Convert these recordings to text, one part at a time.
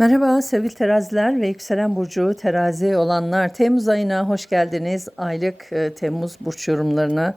Merhaba sevgili teraziler ve yükselen burcu terazi olanlar. Temmuz ayına hoş geldiniz. Aylık e, Temmuz burç yorumlarına.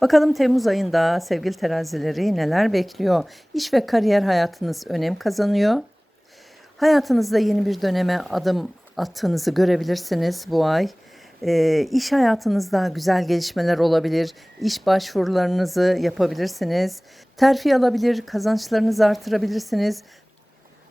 Bakalım Temmuz ayında sevgili terazileri neler bekliyor? İş ve kariyer hayatınız önem kazanıyor. Hayatınızda yeni bir döneme adım attığınızı görebilirsiniz bu ay. E, iş hayatınızda güzel gelişmeler olabilir. İş başvurularınızı yapabilirsiniz. Terfi alabilir, kazançlarınızı artırabilirsiniz.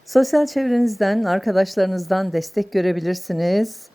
Sosyal çevrenizden, arkadaşlarınızdan destek görebilirsiniz.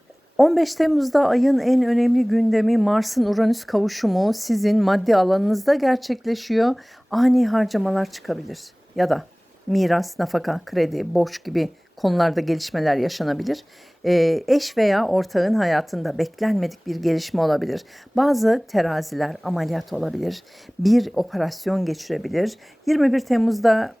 15 Temmuz'da ayın en önemli gündemi Mars'ın Uranüs kavuşumu sizin maddi alanınızda gerçekleşiyor. Ani harcamalar çıkabilir ya da miras, nafaka, kredi, borç gibi konularda gelişmeler yaşanabilir. Ee, eş veya ortağın hayatında beklenmedik bir gelişme olabilir. Bazı teraziler ameliyat olabilir. Bir operasyon geçirebilir. 21 Temmuz'da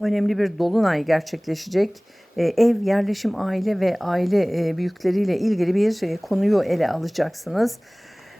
önemli bir dolunay gerçekleşecek. Ee, ev, yerleşim, aile ve aile e, büyükleriyle ilgili bir e, konuyu ele alacaksınız.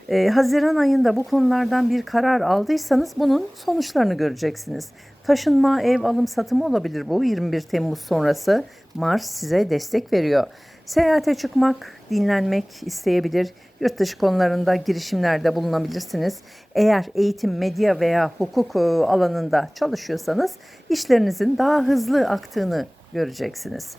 Ee, Haziran ayında bu konulardan bir karar aldıysanız bunun sonuçlarını göreceksiniz. Taşınma, ev alım satımı olabilir bu 21 Temmuz sonrası. Mars size destek veriyor. Seyahate çıkmak, dinlenmek isteyebilir. Yurt dışı konularında girişimlerde bulunabilirsiniz. Eğer eğitim, medya veya hukuk e, alanında çalışıyorsanız işlerinizin daha hızlı aktığını göreceksiniz.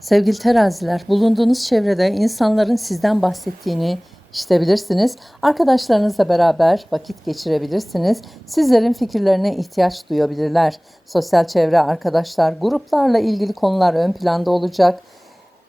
Sevgili teraziler, bulunduğunuz çevrede insanların sizden bahsettiğini işitebilirsiniz. Arkadaşlarınızla beraber vakit geçirebilirsiniz. Sizlerin fikirlerine ihtiyaç duyabilirler. Sosyal çevre, arkadaşlar, gruplarla ilgili konular ön planda olacak.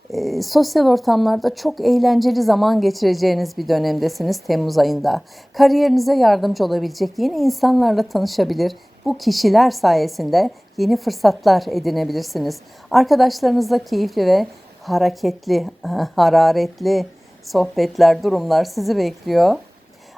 E, sosyal ortamlarda çok eğlenceli zaman geçireceğiniz bir dönemdesiniz Temmuz ayında. Kariyerinize yardımcı olabilecek yeni insanlarla tanışabilir. Bu kişiler sayesinde yeni fırsatlar edinebilirsiniz. Arkadaşlarınızla keyifli ve hareketli, hararetli sohbetler, durumlar sizi bekliyor.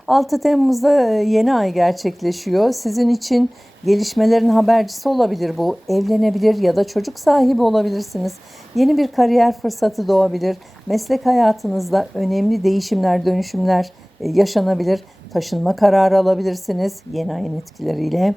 6 Temmuz'da e, yeni ay gerçekleşiyor. Sizin için gelişmelerin habercisi olabilir bu. Evlenebilir ya da çocuk sahibi olabilirsiniz. Yeni bir kariyer fırsatı doğabilir. Meslek hayatınızda önemli değişimler, dönüşümler e, yaşanabilir. Taşınma kararı alabilirsiniz yeni ayın etkileriyle.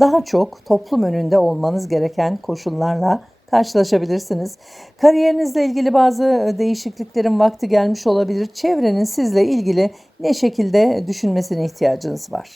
Daha çok toplum önünde olmanız gereken koşullarla karşılaşabilirsiniz. Kariyerinizle ilgili bazı e, değişikliklerin vakti gelmiş olabilir. Çevrenin sizle ilgili ne şekilde düşünmesine ihtiyacınız var.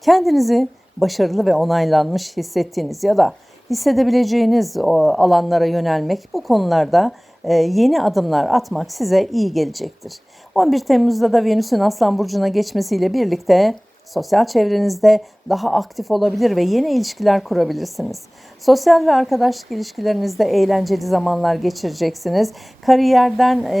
Kendinizi başarılı ve onaylanmış hissettiğiniz ya da hissedebileceğiniz o alanlara yönelmek bu konularda e, yeni adımlar atmak size iyi gelecektir. 11 Temmuz'da da Venüs'ün Aslan Burcu'na geçmesiyle birlikte Sosyal çevrenizde daha aktif olabilir ve yeni ilişkiler kurabilirsiniz. Sosyal ve arkadaşlık ilişkilerinizde eğlenceli zamanlar geçireceksiniz. Kariyerden e,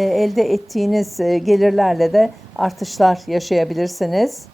elde ettiğiniz e, gelirlerle de artışlar yaşayabilirsiniz.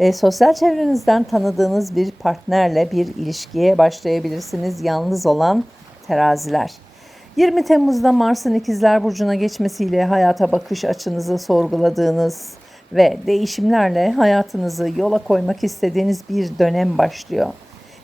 E, sosyal çevrenizden tanıdığınız bir partnerle bir ilişkiye başlayabilirsiniz. Yalnız olan teraziler. 20 Temmuz'da Mars'ın ikizler Burcu'na geçmesiyle hayata bakış açınızı sorguladığınız, ve değişimlerle hayatınızı yola koymak istediğiniz bir dönem başlıyor.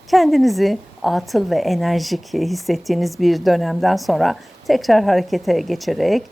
Kendinizi atıl ve enerjik hissettiğiniz bir dönemden sonra tekrar harekete geçerek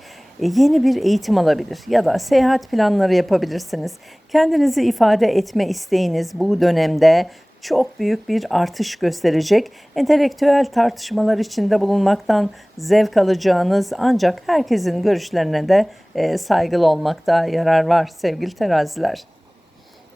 e, yeni bir eğitim alabilir ya da seyahat planları yapabilirsiniz. Kendinizi ifade etme isteğiniz bu dönemde çok büyük bir artış gösterecek. Entelektüel tartışmalar içinde bulunmaktan zevk alacağınız ancak herkesin görüşlerine de e, saygılı olmakta yarar var sevgili teraziler.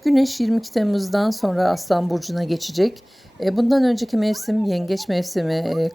Güneş 22 Temmuz'dan sonra Aslan Burcu'na geçecek. E, bundan önceki mevsim yengeç mevsimi.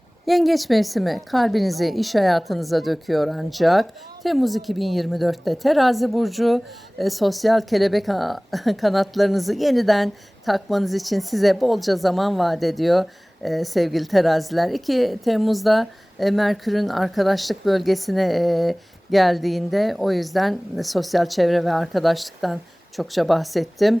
E, yengeç mevsimi kalbinizi iş hayatınıza döküyor ancak Temmuz 2024'te Terazi burcu e, sosyal kelebek kanatlarınızı yeniden takmanız için size bolca zaman vaat ediyor e, sevgili teraziler. 2 Temmuz'da e, Merkür'ün arkadaşlık bölgesine e, geldiğinde o yüzden sosyal çevre ve arkadaşlıktan çokça bahsettim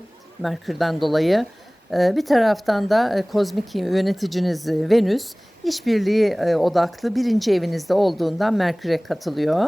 Merkür'den dolayı. E, bir taraftan da e, kozmik yöneticiniz Venüs işbirliği e, odaklı birinci evinizde olduğundan Merkür'e katılıyor.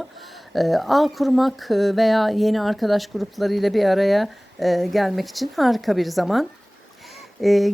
E, ağ kurmak e, veya yeni arkadaş gruplarıyla bir araya e, gelmek için harika bir zaman.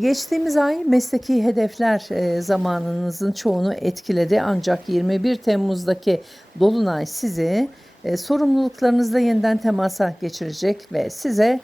Geçtiğimiz ay mesleki hedefler zamanınızın çoğunu etkiledi ancak 21 Temmuz'daki Dolunay sizi sorumluluklarınızla yeniden temasa geçirecek ve size e,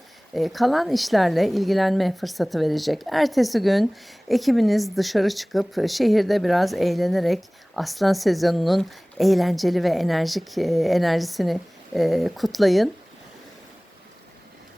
kalan işlerle ilgilenme fırsatı verecek. Ertesi gün ekibiniz dışarı çıkıp e, şehirde biraz eğlenerek aslan sezonunun eğlenceli ve enerjik e, enerjisini e, kutlayın.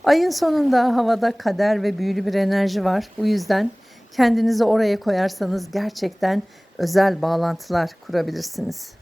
Ayın sonunda havada kader ve büyülü bir enerji var. Bu yüzden kendinizi oraya koyarsanız gerçekten özel bağlantılar kurabilirsiniz.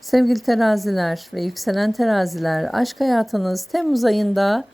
Sevgili teraziler ve yükselen teraziler, aşk hayatınız Temmuz ayında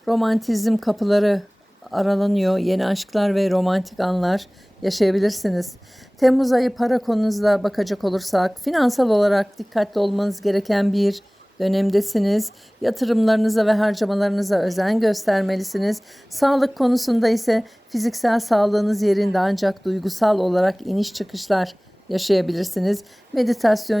romantizm kapıları aralanıyor. Yeni aşklar ve romantik anlar yaşayabilirsiniz. Temmuz ayı para konunuzda bakacak olursak finansal olarak dikkatli olmanız gereken bir dönemdesiniz. Yatırımlarınıza ve harcamalarınıza özen göstermelisiniz. Sağlık konusunda ise fiziksel sağlığınız yerinde ancak duygusal olarak iniş çıkışlar yaşayabilirsiniz. Meditasyon,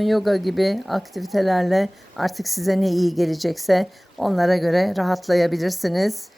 yoga gibi aktivitelerle artık size ne iyi gelecekse onlara göre rahatlayabilirsiniz.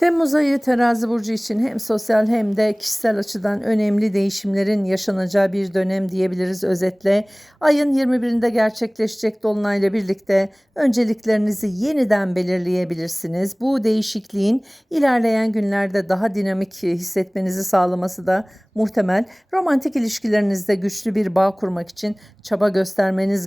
Temmuz ayı terazi burcu için hem sosyal hem de kişisel açıdan önemli değişimlerin yaşanacağı bir dönem diyebiliriz özetle. Ayın 21'inde gerçekleşecek dolunayla birlikte önceliklerinizi yeniden belirleyebilirsiniz. Bu değişikliğin ilerleyen günlerde daha dinamik hissetmenizi sağlaması da muhtemel. Romantik ilişkilerinizde güçlü bir bağ kurmak için çaba göstermeniz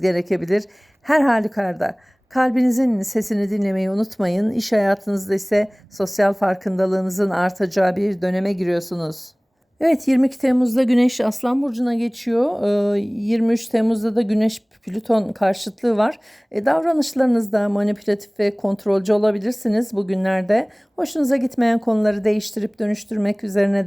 gerekebilir. Her halükarda Kalbinizin sesini dinlemeyi unutmayın. İş hayatınızda ise sosyal farkındalığınızın artacağı bir döneme giriyorsunuz. Evet 22 Temmuz'da Güneş Aslan Burcu'na geçiyor. 23 Temmuz'da da Güneş Plüton karşıtlığı var. E, davranışlarınızda manipülatif ve kontrolcü olabilirsiniz bugünlerde. Hoşunuza gitmeyen konuları değiştirip dönüştürmek üzerine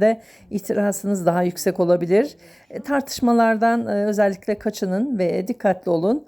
de itirazınız daha yüksek olabilir. E, tartışmalardan e, özellikle kaçının ve dikkatli olun.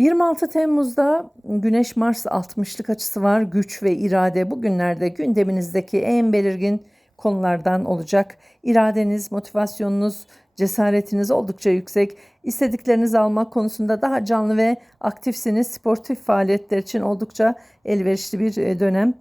26 Temmuz'da Güneş Mars 60'lık açısı var. Güç ve irade bugünlerde gündeminizdeki en belirgin konulardan olacak. İradeniz, motivasyonunuz, cesaretiniz oldukça yüksek. İstediklerinizi almak konusunda daha canlı ve aktifsiniz. Sportif faaliyetler için oldukça elverişli bir e, dönem.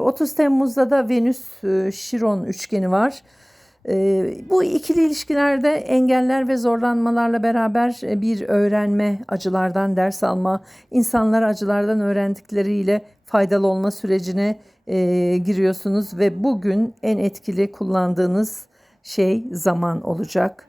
30 Temmuz'da da Venüs e, Şiron üçgeni var. Ee, bu ikili ilişkilerde engeller ve zorlanmalarla beraber e, bir öğrenme, acılardan ders alma, insanlar acılardan öğrendikleriyle faydalı olma sürecine e, giriyorsunuz ve bugün en etkili kullandığınız şey zaman olacak.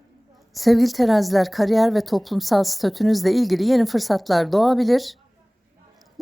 Sevgili teraziler, kariyer ve toplumsal statünüzle ilgili yeni fırsatlar doğabilir.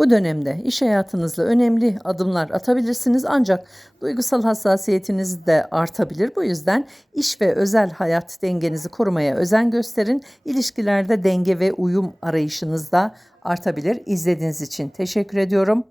Bu dönemde iş hayatınızla önemli adımlar atabilirsiniz ancak duygusal hassasiyetiniz de artabilir. Bu yüzden iş ve özel hayat dengenizi korumaya özen gösterin. İlişkilerde denge ve uyum arayışınız da artabilir. İzlediğiniz için teşekkür ediyorum.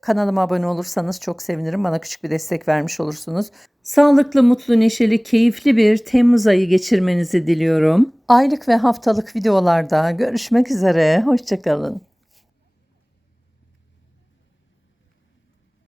Kanalıma abone olursanız çok sevinirim. Bana küçük bir destek vermiş olursunuz. Sağlıklı, mutlu, neşeli, keyifli bir Temmuz ayı geçirmenizi diliyorum. Aylık ve haftalık videolarda görüşmek üzere. Hoşçakalın.